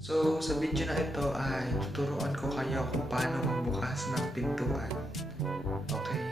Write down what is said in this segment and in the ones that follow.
So, sa video na ito ay tuturuan ko kayo kung paano magbukas ng pintuan. Okay.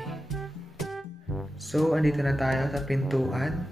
So, andito na tayo sa pintuan.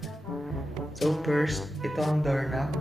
So, first, ito ang doorknob.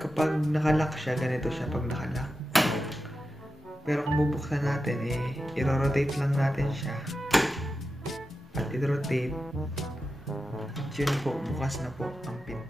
Kapag nakalock siya, ganito siya pag nakalock. Pero kung bubuksan natin, eh, i-rotate lang natin siya. At i-rotate. At yun po, bukas na po ang pintuan.